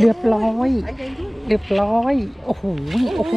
เรียบร้อย เรียบร้อย โอ้โห โอ้โห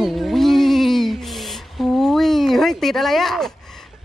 อุ้ย เฮ้ย ติดอะไรอะ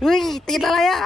เฮ้ย ติดอะไรอะ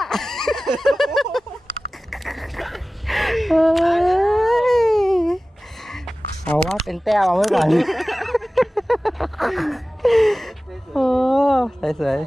เอาว่าเป็นแต้มเอาไว้ก่อนโอ้สวย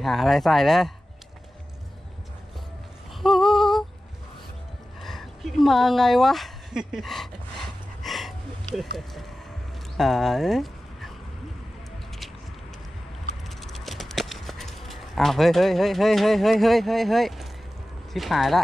ๆหาอะไรใส่เลย มาไงวะหายอ้าวเฮ้ยเฮ้ยเฮ้ยเฮ้ยเฮ้ยเฮ้ยเฮ้ยเฮ้ยเฮ้ยชิบหายละ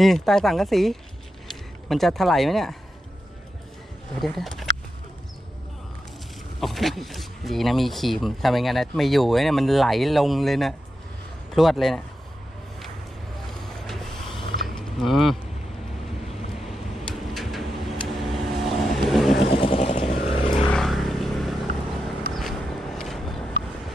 นี่ใต้สังกะสี มันจะถลายไหมเนี่ย เดี๋ยวเดี๋ยวเดี๋ยวโอ้ยดีนะมีครีมทำยังไงนะไม่อยู่เนี่ยมันไหลลงเลยนะพรวดเลยนะ อืม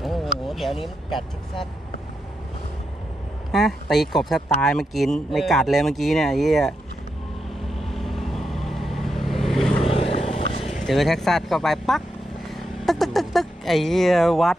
โอ้โหแถวนี้มันกัดชิกซัดฮะตีกบสไตล์มากิน ไม่กัดเลยเมื่อกี้เนี่ยไอ้เหี้ยเจอแท็กซัสเข้าไปปัก ตึกตึกตึกตึกไอ้เหี้ยวัด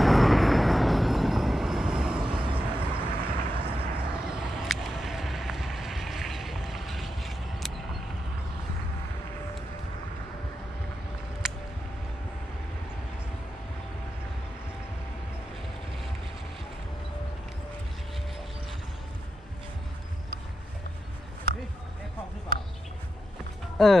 เออ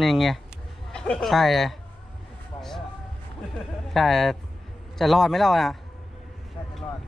นี่ไง ใช่เลยใช่จะรอดไหมเราน่ะ น่จะรอด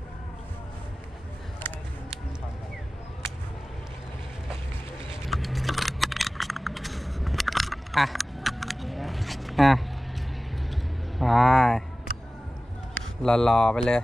อะอะไปรอๆไปเลย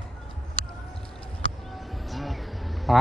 ไป